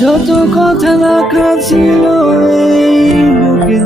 যত কথা রাখা ছিল এই বুকে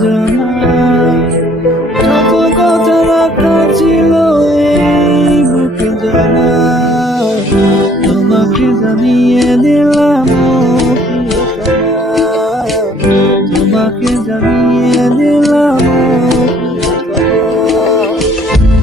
তোমাকে জানিয়ে দিলাম।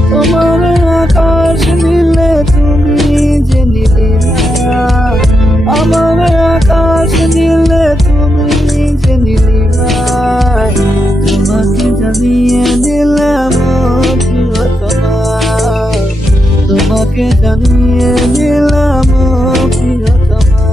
তোমার আকাশ দিলে তুমি যে নিলে আমার আকাশ দিলে তুমি যে নিলি তোমাকে জানিয়ে দিলাম তোমাকে জানিয়ে দিলাম প্রিয়তমা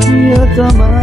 প্রিয়তমা।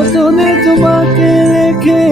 যতনে তোমাকে রেখে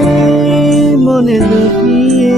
মনে লুকিয়ে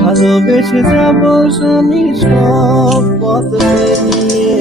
ভালোবেসে যাব স্বামী সব পথ পেরিয়ে।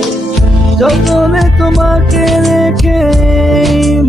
যতনে তোমাকে রেখে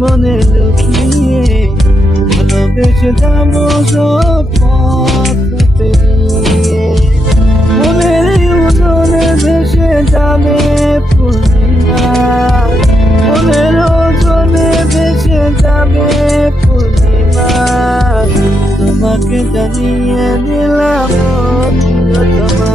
মনে লুকিয়ে ভালোবেসে যাব সব পথ জানিয়ে দিলাম প্রিয়তমা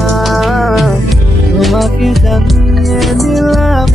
তোমাকে জানিয়ে দিলাম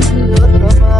প্রিয়তমা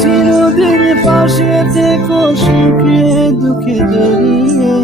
চিরদিন পাশে দুঃখে জড়িয়ে।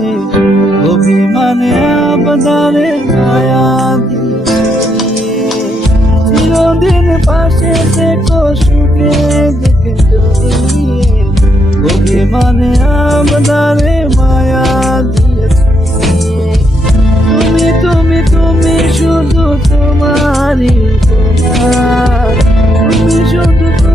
অভিমানে আবদারে মায়া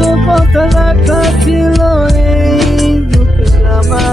যত কথা রাখা ছিল এই বুকে জমা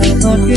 তোমাকে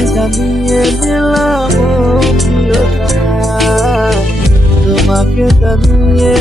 জানিয়ে